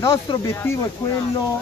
nostro obiettivo è quello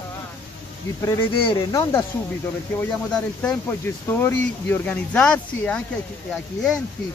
di prevedere, non da subito perché vogliamo dare il tempo ai gestori di organizzarsi e anche ai clienti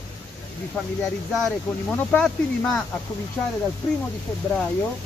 di familiarizzare con i monopattini, ma a cominciare dal primo di febbraio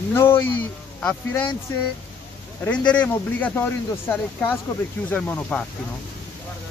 noi a Firenze renderemo obbligatorio indossare il casco per chi usa il monopattino.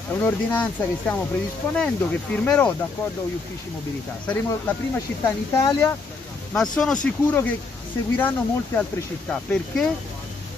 È un'ordinanza che stiamo predisponendo, che firmerò d'accordo con gli uffici mobilità. Saremo la prima città in Italia, ma sono sicuro che seguiranno molte altre città. Perché?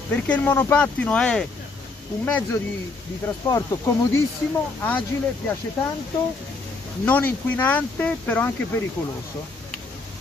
Perché il monopattino è un mezzo di, di trasporto comodissimo, agile, piace tanto, non inquinante, però anche pericoloso.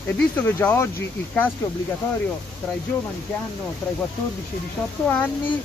E visto che già oggi il casco è obbligatorio tra i giovani che hanno tra i 14 e i 18 anni,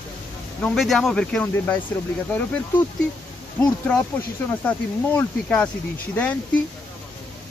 non vediamo perché non debba essere obbligatorio per tutti. Purtroppo ci sono stati molti casi di incidenti,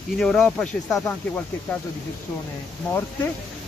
in Europa c'è stato anche qualche caso di persone morte,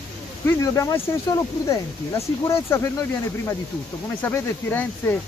quindi dobbiamo essere solo prudenti. La sicurezza per noi viene prima di tutto. Come sapete Firenze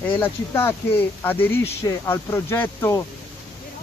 è la città che aderisce al progetto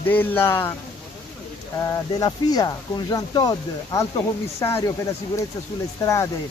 della eh, della FIA con Jean Todd, alto commissario per la sicurezza sulle strade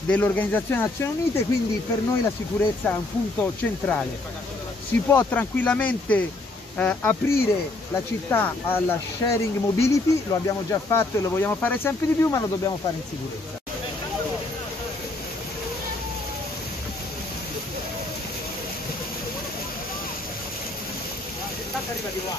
dell'Organizzazione Nazioni Unite, quindi per noi la sicurezza è un punto centrale. Si può tranquillamente eh, aprire la città alla sharing mobility, lo abbiamo già fatto e lo vogliamo fare sempre di più, ma lo dobbiamo fare in sicurezza. 他特别听话。